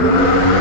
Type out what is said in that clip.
Thank you.